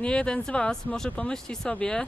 Nie jeden z Was może pomyśli sobie,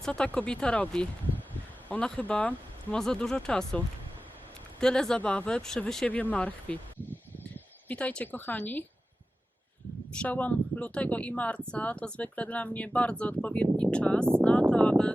co ta kobieta robi. Ona chyba ma za dużo czasu. Tyle zabawy przy wysiewie marchwi. Witajcie kochani. Przełom lutego i marca to zwykle dla mnie bardzo odpowiedni czas na to, aby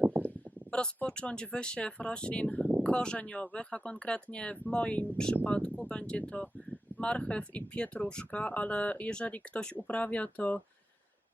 rozpocząć wysiew roślin korzeniowych, a konkretnie w moim przypadku będzie to marchew i pietruszka, ale jeżeli ktoś uprawia, to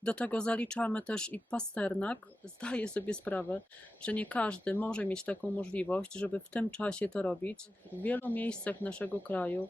do tego zaliczamy też i pasternak. Zdaję sobie sprawę, że nie każdy może mieć taką możliwość, żeby w tym czasie to robić. W wielu miejscach naszego kraju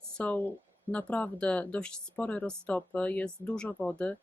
są naprawdę dość spore roztopy, jest dużo wody.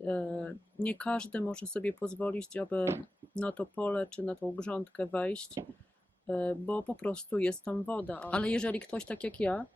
E, Nie każdy może sobie pozwolić, aby na to pole czy na tą grządkę wejść, e, bo po prostu jest tam woda. Ale jeżeli ktoś tak jak ja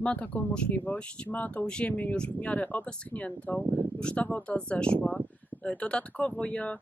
ma taką możliwość, ma tą ziemię już w miarę obeschniętą, już ta woda zeszła. E, Dodatkowo ja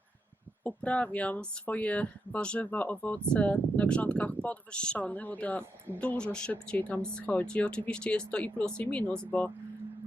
uprawiam swoje warzywa, owoce na grządkach podwyższonych. Woda dużo szybciej tam schodzi. Oczywiście jest to i plus i minus, bo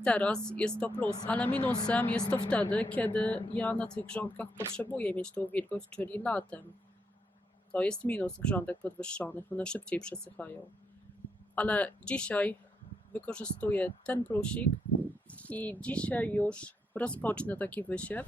teraz jest to plus, ale minusem jest to wtedy, kiedy ja na tych grządkach potrzebuję mieć tą wilgoć, czyli latem. To jest minus grządek podwyższonych, one szybciej przesychają. Ale dzisiaj wykorzystuję ten plusik i dzisiaj już rozpocznę taki wysiew.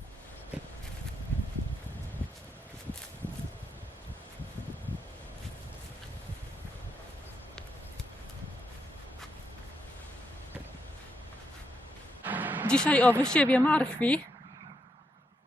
Dzisiaj o wysiewie marchwi,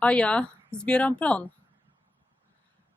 a ja zbieram plon.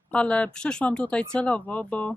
Ale przyszłam tutaj celowo, bo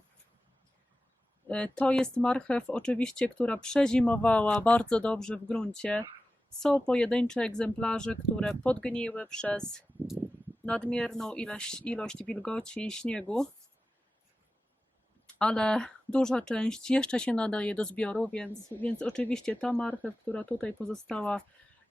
e, to jest marchew, oczywiście, która przezimowała bardzo dobrze w gruncie. Są pojedyncze egzemplarze, które podgniły przez nadmierną ilość, ilość wilgoci i śniegu, ale duża część jeszcze się nadaje do zbioru, więc, więc oczywiście ta marchew, która tutaj pozostała,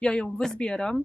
ja ją wyzbieram,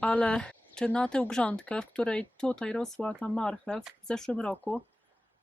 ale czy na tę grządkę, w której tutaj rosła ta marchew w zeszłym roku,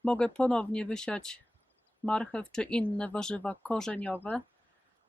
mogę ponownie wysiać marchew czy inne warzywa korzeniowe?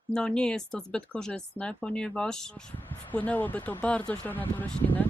No nie jest to zbyt korzystne, ponieważ wpłynęłoby to bardzo źle na tę roślinę.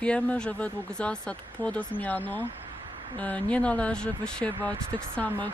Wiemy, że według zasad płodozmianu e, nie należy wysiewać tych samych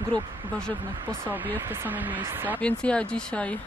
grup warzywnych po sobie w te same miejsca, więc ja dzisiaj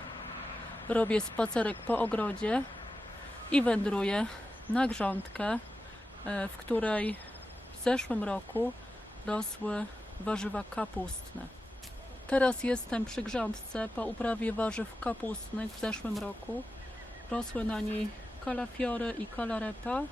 robię spacerek po ogrodzie i wędruję na grządkę, e, w której w zeszłym roku rosły warzywa kapustne. Teraz jestem przy grządce po uprawie warzyw kapustnych w zeszłym roku. Rosły na niej kalafiory i kalarepa.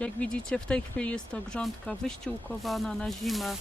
Jak widzicie, w tej chwili jest to grządka wyściółkowana na zimę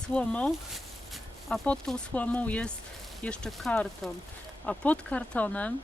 słomą, a pod tą słomą jest jeszcze karton a pod kartonem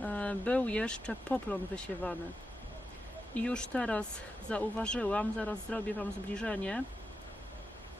e, był jeszcze poplon wysiewany. I już teraz zauważyłam, zaraz zrobię Wam zbliżenie,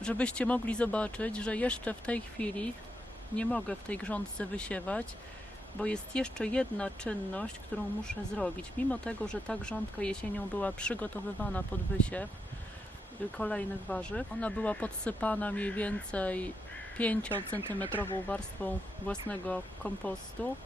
żebyście mogli zobaczyć, że jeszcze w tej chwili nie mogę w tej grządce wysiewać, bo jest jeszcze jedna czynność, którą muszę zrobić. Mimo tego, że ta grządka jesienią była przygotowywana pod wysiew y, kolejnych warzyw, ona była podsypana mniej więcej 5 cm warstwą własnego kompostu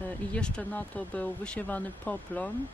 e, i jeszcze na to był wysiewany poplon.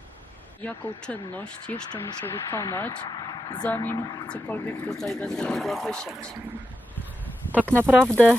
Jaką czynność jeszcze muszę wykonać, zanim cokolwiek tutaj będę mogła wysiać? Tak naprawdę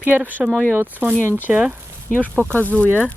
pierwsze moje odsłonięcie już pokazuje,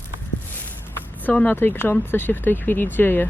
co na tej grządce się w tej chwili dzieje.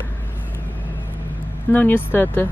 No niestety.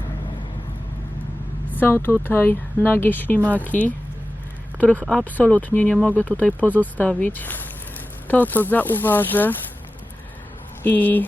Są tutaj nagie ślimaki, których absolutnie nie mogę tutaj pozostawić. To, co zauważę i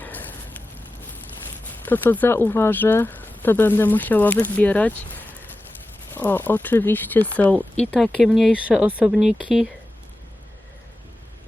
to, co zauważę, to będę musiała wyzbierać. O, oczywiście są i takie mniejsze osobniki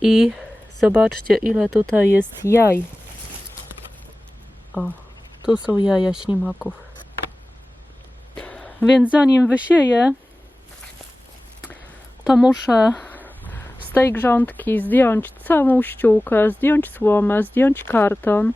i zobaczcie, ile tutaj jest jaj. O, tu są jaja ślimaków. Więc zanim wysieję, to muszę z tej grządki zdjąć całą ściółkę, zdjąć słomę, zdjąć karton,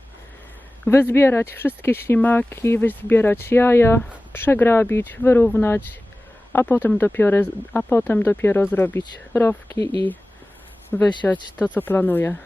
wyzbierać wszystkie ślimaki, wyzbierać jaja, przegrabić, wyrównać, a potem dopiero, a potem dopiero zrobić rowki i wysiać to, co planuję.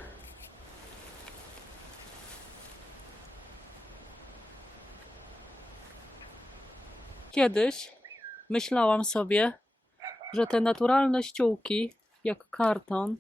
Kiedyś myślałam sobie, że te naturalne ściółki, jak karton,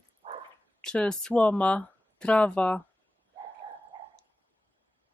czy słoma, trawa,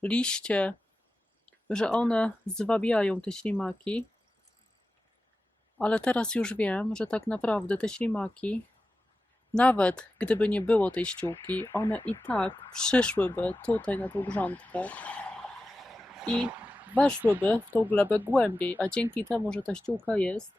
liście, że one zwabiają te ślimaki. Ale teraz już wiem, że tak naprawdę te ślimaki, nawet gdyby nie było tej ściółki, one i tak przyszłyby tutaj na tą grządkę i weszłyby w tą glebę głębiej, a dzięki temu, że ta ściółka jest,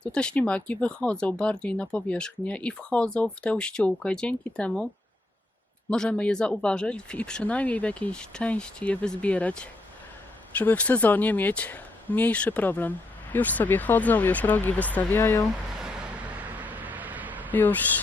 to te ślimaki wychodzą bardziej na powierzchnię i wchodzą w tę ściółkę. Dzięki temu możemy je zauważyć i przynajmniej w jakiejś części je wyzbierać, żeby w sezonie mieć mniejszy problem. Już sobie chodzą, już rogi wystawiają, już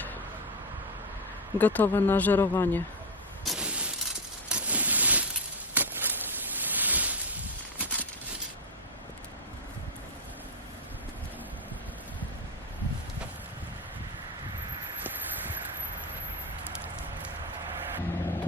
gotowe na żerowanie.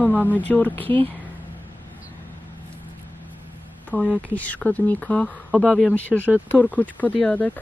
Tu mamy dziurki po jakichś szkodnikach. Obawiam się, że turkuć podjadek.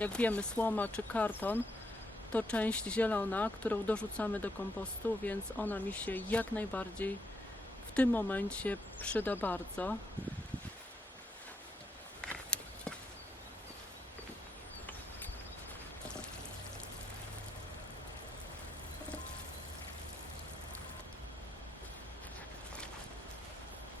Jak wiemy, słoma czy karton to część zielona, którą dorzucamy do kompostu, więc ona mi się jak najbardziej w tym momencie przyda bardzo.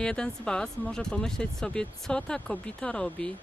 Jeden z Was może pomyśleć sobie, co ta kobieta robi.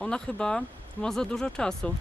Ona chyba ma za dużo czasu.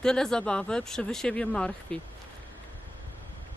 Tyle zabawy przy wysiewie marchwi.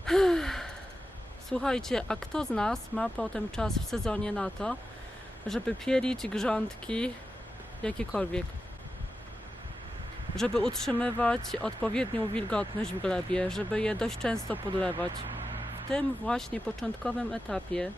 Słuchajcie, a kto z nas ma potem czas w sezonie na to, żeby pielić grządki jakiekolwiek? Żeby utrzymywać odpowiednią wilgotność w glebie, żeby je dość często podlewać. W tym właśnie początkowym etapie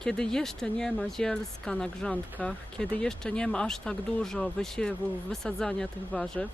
kiedy jeszcze nie ma zielska na grządkach, kiedy jeszcze nie ma aż tak dużo wysiewów, wysadzania tych warzyw,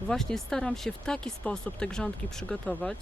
właśnie staram się w taki sposób te grządki przygotować,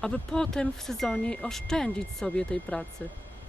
aby potem w sezonie oszczędzić sobie tej pracy.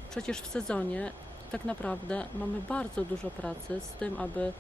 Przecież w sezonie tak naprawdę mamy bardzo dużo pracy z tym, aby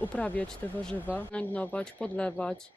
uprawiać te warzywa, pielęgnować, podlewać,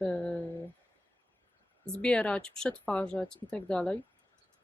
yy, zbierać, przetwarzać itd.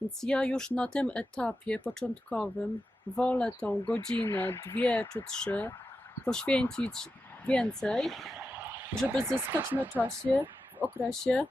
Więc ja już na tym etapie początkowym wolę tą godzinę, dwie czy trzy poświęcić więcej, żeby zyskać na czasie w okresie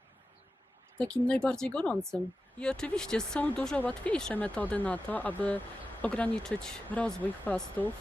takim najbardziej gorącym. I oczywiście są dużo łatwiejsze metody na to, aby ograniczyć rozwój chwastów,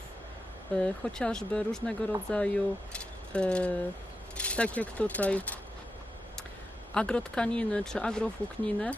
y, chociażby różnego rodzaju, y, tak jak tutaj, agrotkaniny czy agrowłókniny.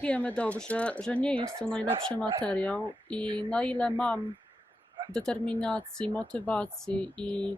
Wiemy dobrze, że nie jest to najlepszy materiał i na ile mam determinacji, motywacji i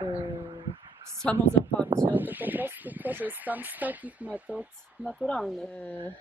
yy, samozaparcia, to po prostu korzystam z takich metod naturalnych. Yy,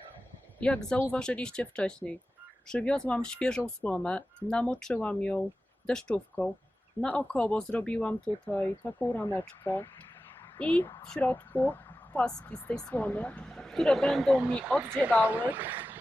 jak zauważyliście wcześniej, przywiozłam świeżą słomę, namoczyłam ją deszczówką, naokoło zrobiłam tutaj taką rameczkę i w środku paski z tej słomy, które będą mi oddzielały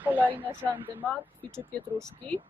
kolejne rzędy martwi czy pietruszki,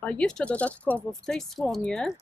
a jeszcze dodatkowo w tej słomie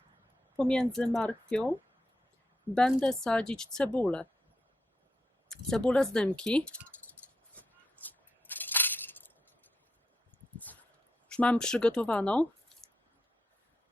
pomiędzy marchwią będę sadzić cebulę. Cebulę z dymki. Już mam przygotowaną.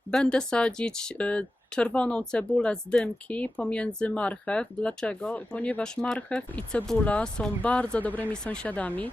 Będę sadzić y, czerwoną cebulę z dymki pomiędzy marchew. Dlaczego? Ponieważ marchew i cebula są bardzo dobrymi sąsiadami.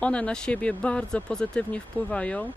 One na siebie bardzo pozytywnie wpływają.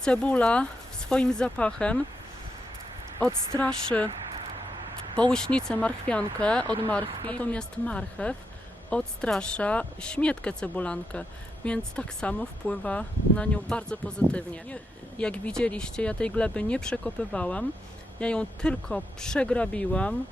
Cebula swoim zapachem odstraszy połyśnicę marchwiankę od marchwi, natomiast marchew odstrasza śmietkę cebulankę, więc tak samo wpływa na nią bardzo pozytywnie. Jak widzieliście, ja tej gleby nie przekopywałam, ja ją tylko przegrabiłam,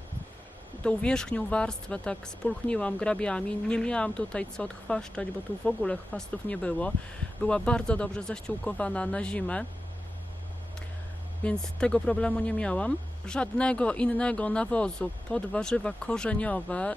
tą wierzchnią warstwę tak spulchniłam grabiami, nie miałam tutaj co odchwaszczać, bo tu w ogóle chwastów nie było. Była bardzo dobrze zaściółkowana na zimę, więc tego problemu nie miałam. Żadnego innego nawozu pod warzywa korzeniowe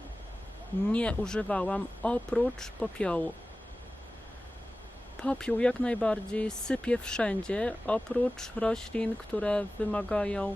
nie używałam oprócz popiołu. Popiół jak najbardziej sypie wszędzie, oprócz roślin, które wymagają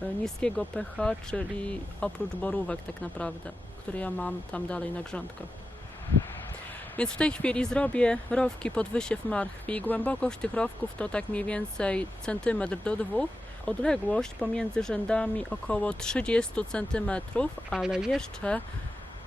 e, niskiego pH, czyli oprócz borówek tak naprawdę, które ja mam tam dalej na grządkach. Więc w tej chwili zrobię rowki pod wysiew marchwi. Głębokość tych rowków to tak mniej więcej centymetr do dwóch. Odległość pomiędzy rzędami około 30 cm, ale jeszcze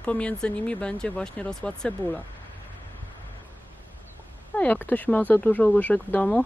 pomiędzy nimi będzie właśnie rosła cebula. A jak ktoś ma za dużo łyżek w domu,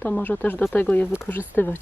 to może też do tego je wykorzystywać.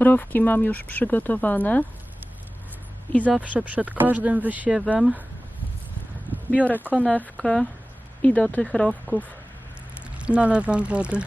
Rowki mam już przygotowane i zawsze przed każdym wysiewem biorę konewkę i do tych rowków nalewam wody.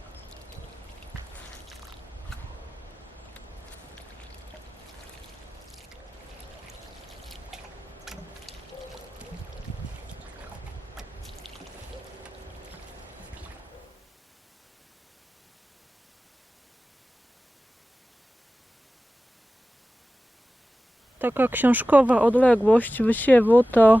Taka książkowa odległość wysiewu to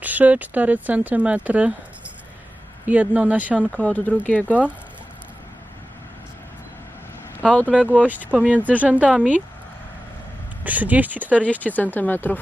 3-4 cm jedno nasionko od drugiego. A odległość pomiędzy rzędami 30-40 cm.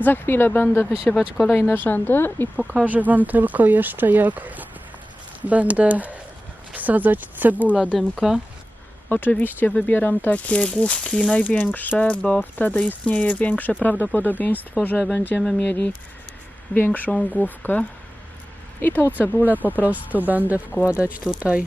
Za chwilę będę wysiewać kolejne rzędy i pokażę Wam tylko jeszcze jak będę wsadzać cebula dymka. Oczywiście wybieram takie główki największe, bo wtedy istnieje większe prawdopodobieństwo, że będziemy mieli większą główkę. I tą cebulę po prostu będę wkładać tutaj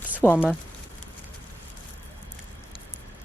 w słomę.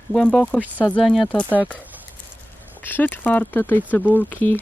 Głębokość sadzenia to tak 3 czwarte tej cebulki,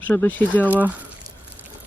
żeby siedziała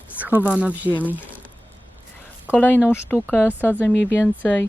schowana w ziemi. Kolejną sztukę sadzę mniej więcej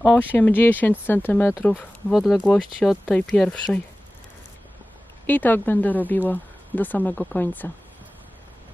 8-10 cm w odległości od tej pierwszej. I tak będę robiła do samego końca.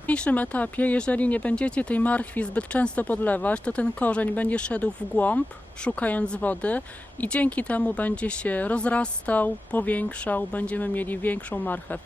W dzisiejszym etapie, jeżeli nie będziecie tej marchwi zbyt często podlewać, to ten korzeń będzie szedł w głąb, szukając wody i dzięki temu będzie się rozrastał, powiększał, będziemy mieli większą marchew.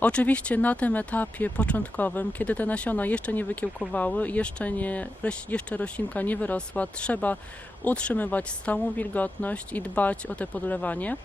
Oczywiście na tym etapie początkowym, kiedy te nasiona jeszcze nie wykiełkowały, jeszcze, nie, jeszcze roślinka nie wyrosła, trzeba utrzymywać stałą wilgotność i dbać o te podlewanie.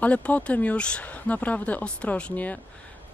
Ale potem już naprawdę ostrożnie.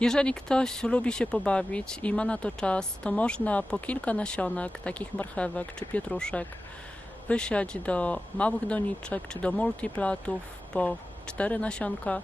Jeżeli ktoś lubi się pobawić i ma na to czas, to można po kilka nasionek, takich marchewek czy pietruszek, wysiać do małych doniczek czy do multiplatów po cztery nasionka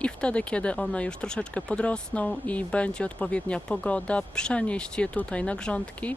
i wtedy, kiedy one już troszeczkę podrosną i będzie odpowiednia pogoda, przenieść je tutaj na grządki,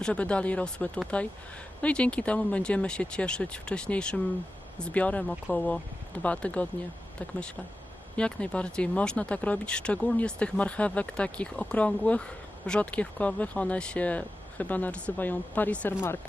żeby dalej rosły tutaj. No i dzięki temu będziemy się cieszyć wcześniejszym zbiorem około dwa tygodnie, tak myślę. Jak najbardziej można tak robić, szczególnie z tych marchewek takich okrągłych, rzodkiewkowych. One się chyba nazywają Pariser Mark.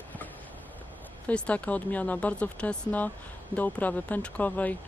To jest taka odmiana bardzo wczesna do uprawy pęczkowej,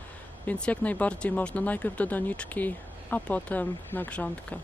więc jak najbardziej można najpierw do doniczki, a potem na grządkę.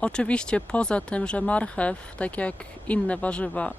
Oczywiście poza tym, że marchew, tak jak inne warzywa,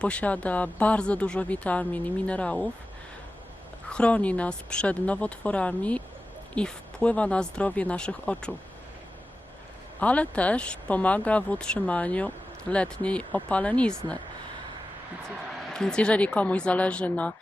posiada bardzo dużo witamin i minerałów, chroni nas przed nowotworami i wpływa na zdrowie naszych oczu. Ale też pomaga w utrzymaniu letniej opalenizny. Więc jeżeli komuś zależy na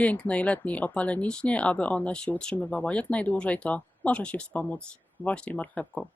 pięknej letniej opaleniźnie, aby ona się utrzymywała jak najdłużej, to może się wspomóc właśnie marchewką.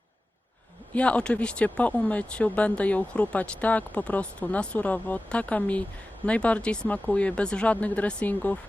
Ja oczywiście po umyciu będę ją chrupać tak, po prostu na surowo. Taka mi najbardziej smakuje, bez żadnych dressingów,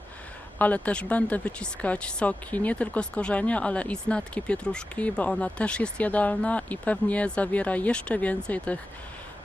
ale też będę wyciskać soki nie tylko z korzenia, ale i z natki pietruszki, bo ona też jest jadalna i pewnie zawiera jeszcze więcej tych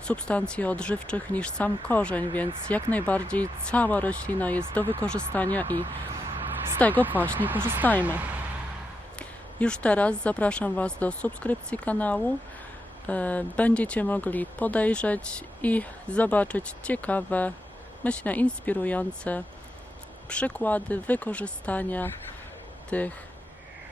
substancji odżywczych niż sam korzeń, więc jak najbardziej cała roślina jest do wykorzystania i z tego właśnie korzystajmy. Już teraz zapraszam Was do subskrypcji kanału. E, Będziecie mogli podejrzeć i zobaczyć ciekawe, myślę, inspirujące przykłady wykorzystania tych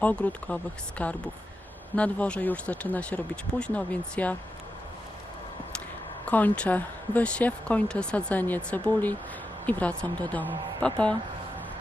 ogródkowych skarbów. Na dworze już zaczyna się robić późno, więc ja kończę wysiew, kończę sadzenie cebuli i wracam do domu. Pa, pa!